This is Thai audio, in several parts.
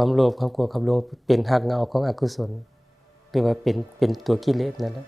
ความโลภความโกรธความหลงเป็นหักเงาของอกุศลหรือว่าเป็นเป็นตัวกิเลสนั่นแหละ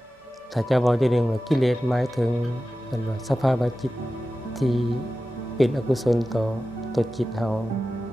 ถ้าจะเว้าได้เรื่องว่ากิเลสหมายถึงมันว่าสภาวะจิตที่เป็นอกุศลต่อตัวจิตเฮา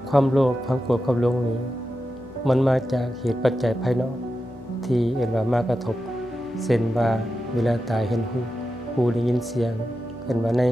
ความโลภความโกรธความหลงนี้ มันมาจากเหตุปัจจัยภายนอก ที่เอ็นว่ามากระทบเช่นว่าเวลาตายเห็นหูหูได้ยินเสียงเอ็นว่าใน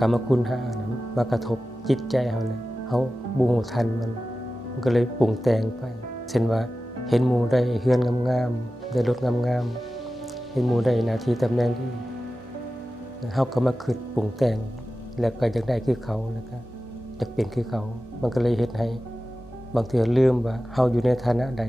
กรรมคุณห้านะมากระทบจิตใจเฮาเลยเฮาบูหูทันมันมัน ก็เลยปรุงแต่งไป เช่นว่าเห็นหมูได้เฮือนงามๆได้รถงามๆเห็นหมูได้นาทีตำแหน่งที่เฮาก็มาคิดปรุงแต่งแล้วก็อยากได้คือเขาแล้วก็อยากเป็นคือเขา มันก็เลยเฮ็ดให้บางทื่อลืมว่าเฮาอยู่ในฐานะใด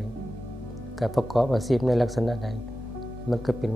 กับประกอบอาชีพในลักษณะใด มันก็เป็น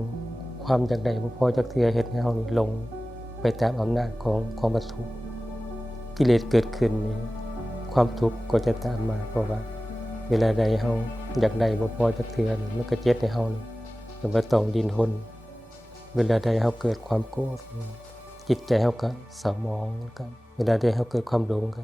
ความจากใดบ่พอจากเทื่อเฮ็ดให้เฮานี่ลงไปตามอำนาจของของวัตถุกิเลสเกิดขึ้นนี่ ความทุกข์ก็จะตามมา เพราะว่า เวลาใดเฮาอยากได้บ่พอจากเทื่อนมันก็เจ็บให้เฮานี่แต่ว่าต้องดินทนเวลาใดเฮาเกิดความโกรธจิตใจเฮาก็เศร้าหมองกันเวลาใดเฮาเกิดความหลงก็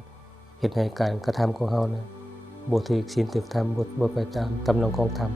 เฮ็ดให้การกระทำของเฮานะบ่ถือศีลถือธรรมบ่บ่ไปตามตำนองของธรรม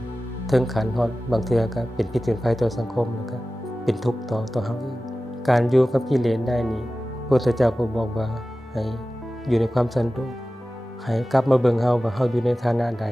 ถึงขันฮอดบางเทื่อก็เป็นพิษเป็นภัยต่อสังคมแล้วก็เป็นทุกข์ต่อต่อเฮาเองการอยู่กับกิเลสได้นี่พระพุทธเจ้าก็บอกว่าให้อยู่ในความสันโดษ ให้กลับมาเบิ่งเฮาว่าเฮาอยู่ในฐานะใด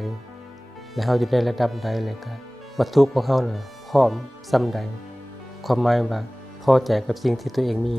และเฮาอยู่ในระดับใดแล้วก็วัตถุของเฮาน่ะพร้อมส่ำใด ความหมายว่าพอใจกับสิ่งที่ตัวเองมี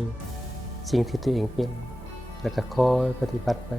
สิ่งที่ตัวเองเป็น แล้วก็คอยปฏิบัติไป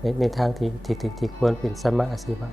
ในในทางที่ที่ที่ที่ควรเป็นสัมมาอาชีวะ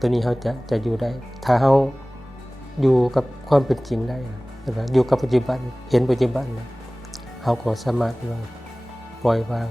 ตัวนี้เขาจะจะอยู่ได้ ถ้าเขาอยู่กับความเป็นจริงได้นะอยู่กับปัจจุบันเห็นปัจจุบันนะเขาก็สามารถว่าปล่อยวาง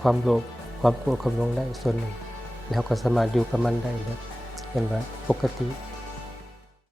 ความโลภ ความกลัวความหลงได้ส่วนหนึ่ง แล้วก็สามารถอยู่กับมันได้นะเห็นว่าปกติ